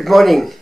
Good morning.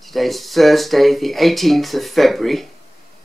Today is Thursday, the 18th of February,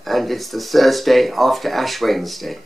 and it's the Thursday after Ash Wednesday.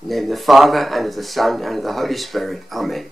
In the name of the Father, and of the Son, and of the Holy Spirit. Amen.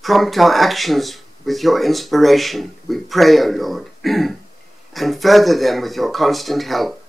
Prompt our actions with your inspiration, we pray, O Lord, and further them with your constant help,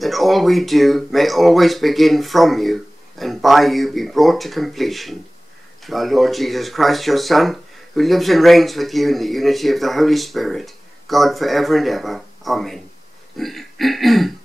that all we do may always begin from you, and by you be brought to completion. Through our Lord Jesus Christ, your Son, who lives and reigns with you in the unity of the Holy Spirit, God for ever and ever. Amen.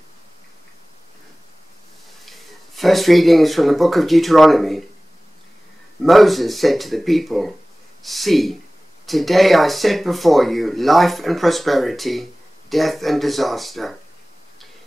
First reading is from the book of Deuteronomy. Moses said to the people, See, today I set before you life and prosperity, death and disaster.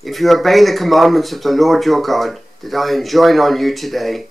If you obey the commandments of the Lord your God that I enjoin on you today,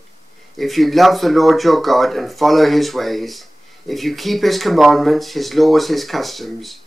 if you love the Lord your God and follow his ways, if you keep his commandments, his laws, his customs,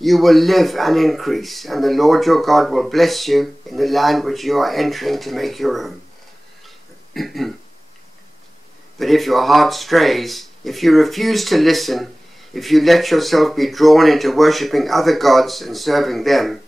you will live and increase, and the Lord your God will bless you in the land which you are entering to make your own. but if your heart strays, if you refuse to listen, if you let yourself be drawn into worshipping other gods and serving them,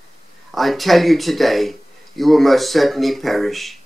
I tell you today, you will most certainly perish.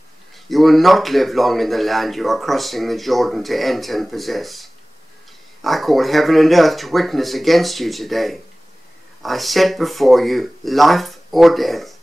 You will not live long in the land you are crossing the Jordan to enter and possess. I call heaven and earth to witness against you today. I set before you life or death,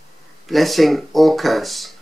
blessing or curse.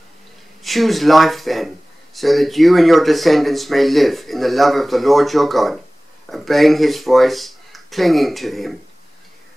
Choose life then, so that you and your descendants may live in the love of the Lord your God, obeying his voice, clinging to him.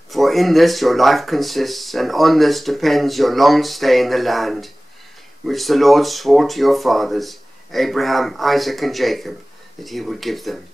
For in this your life consists, and on this depends your long stay in the land, which the Lord swore to your fathers, Abraham, Isaac, and Jacob, that he would give them.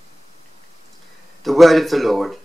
The word of the Lord.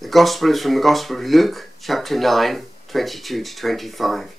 The Gospel is from the Gospel of Luke, chapter 9, 22 to 25.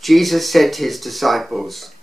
Jesus said to his disciples,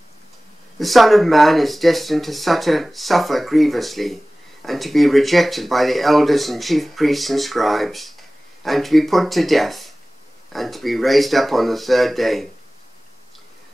The Son of Man is destined to suffer grievously, and to be rejected by the elders and chief priests and scribes, and to be put to death, and to be raised up on the third day.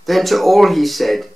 Then to all he said,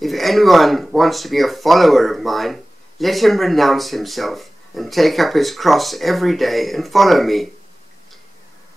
if anyone wants to be a follower of mine, let him renounce himself and take up his cross every day and follow me.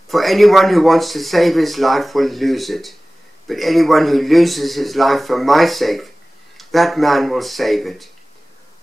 For anyone who wants to save his life will lose it, but anyone who loses his life for my sake, that man will save it.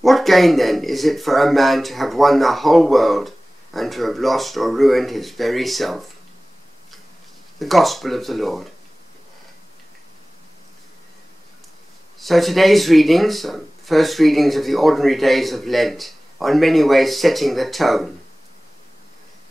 What gain then is it for a man to have won the whole world and to have lost or ruined his very self? The Gospel of the Lord. So today's readings, um, first readings of the ordinary days of Lent, are in many ways setting the tone.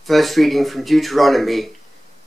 First reading from Deuteronomy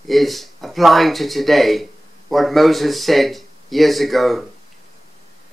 is applying to today what Moses said years ago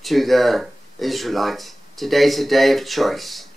to the Israelites. Today's a day of choice.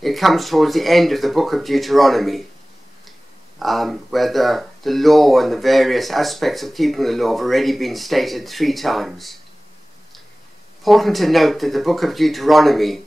It comes towards the end of the book of Deuteronomy, um, where the, the law and the various aspects of keeping the law have already been stated three times. Important to note that the book of Deuteronomy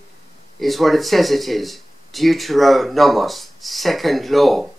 is what it says it is, Deuteronomos, second law.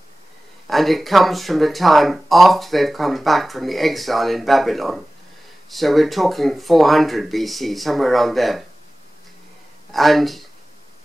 And it comes from the time after they've come back from the exile in Babylon. So we're talking 400 BC, somewhere around there. And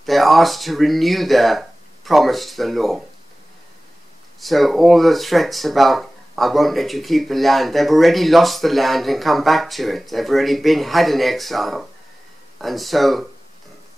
they're asked to renew their promise to the law. So all the threats about I won't let you keep the land. They've already lost the land and come back to it. They've already been had an exile. And so,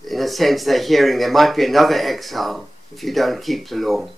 in a sense, they're hearing there might be another exile if you don't keep the law.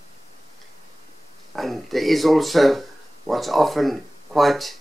And there is also what's often quite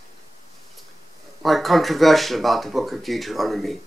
quite controversial about the book of Deuteronomy.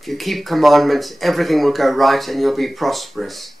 If you keep commandments, everything will go right and you'll be prosperous.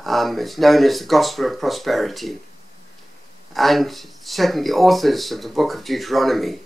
Um, it's known as the gospel of prosperity. And certainly the authors of the book of Deuteronomy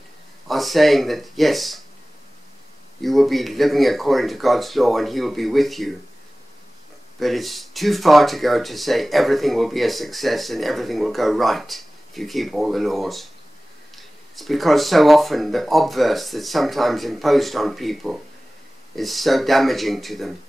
are saying that yes, you will be living according to God's law and He will be with you. But it's too far to go to say everything will be a success and everything will go right if you keep all the laws. It's because so often the obverse that's sometimes imposed on people is so damaging to them.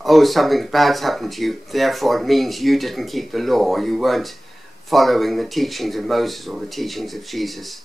Oh, something bad's happened to you, therefore it means you didn't keep the law, you weren't following the teachings of Moses or the teachings of Jesus.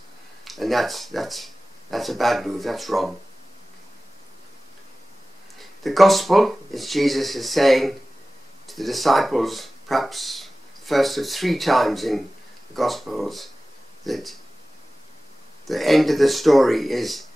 And that's, that's, that's a bad move, that's wrong. The gospel, as Jesus is saying, to the disciples, perhaps first of three times in the Gospels, that the end of the story is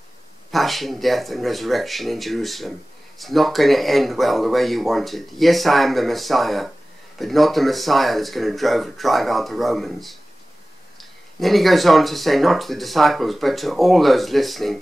passion, death, and resurrection in Jerusalem. It's not going to end well the way you want it. Yes, I am the Messiah, but not the Messiah that's going to drive, drive out the Romans. And then he goes on to say, not to the disciples, but to all those listening,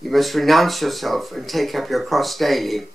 you must renounce yourself and take up your cross daily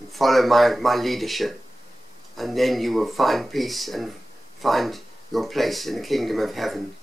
and follow my, my leadership. And then you will find peace and find your place in the kingdom of heaven.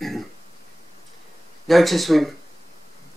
Notice we,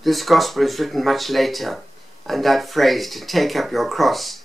this gospel is written much later, and that phrase, to take up your cross,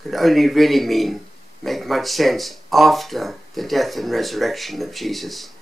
could only really mean, make much sense after the death and resurrection of Jesus.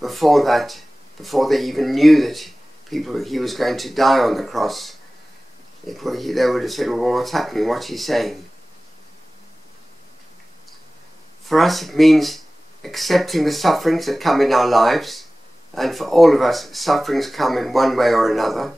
Before that, before they even knew that people he was going to die on the cross, it, they would have said, well, what's happening? What's he saying? For us, it means accepting the sufferings that come in our lives, and for all of us, sufferings come in one way or another.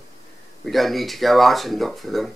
We don't need to go out and look for them.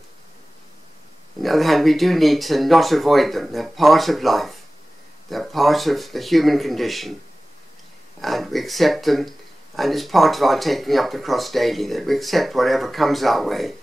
On the other hand, we do need to not avoid them. They're part of life. They're part of the human condition. And we accept them, and it's part of our taking up the cross daily, that we accept whatever comes our way,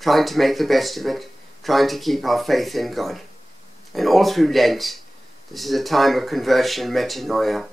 trying to make the best of it, trying to keep our faith in God. And all through Lent, this is a time of conversion, and metanoia,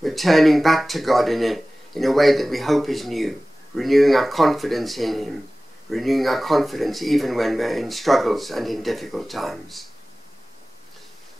returning back to God in a, in a way that we hope is new, renewing our confidence in Him, renewing our confidence even when we're in struggles and in difficult times.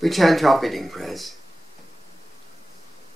We turn to our bidding prayers.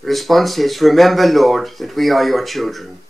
The response is, Remember, Lord, that we are your children.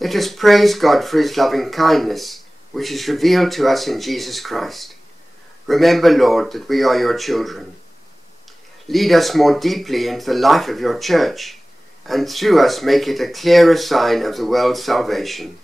Let us praise God for his loving kindness, which is revealed to us in Jesus Christ. Remember, Lord, that we are your children. Lead us more deeply into the life of your church, and through us make it a clearer sign of the world's salvation.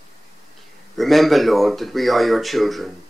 Remember, Lord, that we are your children.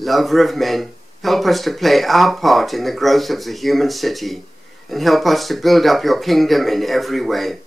Lover of men, help us to play our part in the growth of the human city, and help us to build up your kingdom in every way.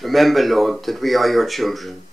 Remember, Lord, that we are your children.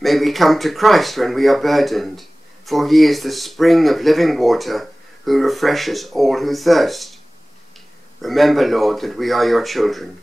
May we come to Christ when we are burdened, for he is the spring of living water who refreshes all who thirst. Remember, Lord, that we are your children.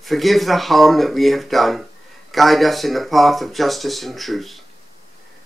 Forgive the harm that we have done. Guide us in the path of justice and truth.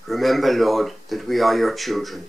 Remember, Lord, that we are your children.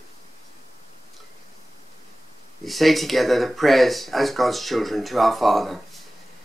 We say together the prayers as God's children to our Father.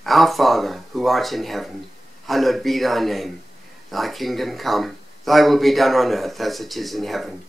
Our Father, who art in heaven, hallowed be thy name. Thy kingdom come, thy will be done on earth as it is in heaven.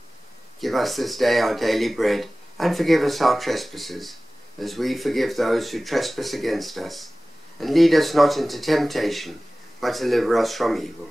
Give us this day our daily bread, and forgive us our trespasses, as we forgive those who trespass against us. And lead us not into temptation, but deliver us from evil.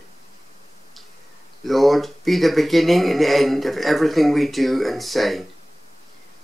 Lord, be the beginning and end of everything we do and say.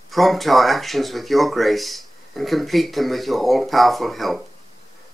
Prompt our actions with your grace, and complete them with your all-powerful help.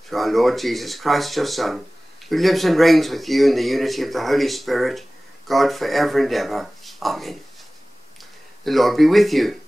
Through our Lord Jesus Christ, your Son, who lives and reigns with you in the unity of the Holy Spirit, God for ever and ever. Amen. The Lord be with you.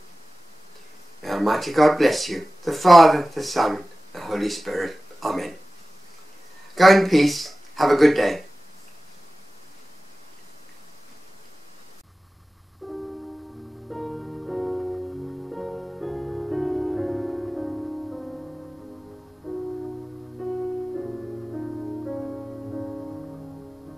May Almighty God bless you, the Father, the Son, the Holy Spirit. Amen. Go in peace. Have a good day.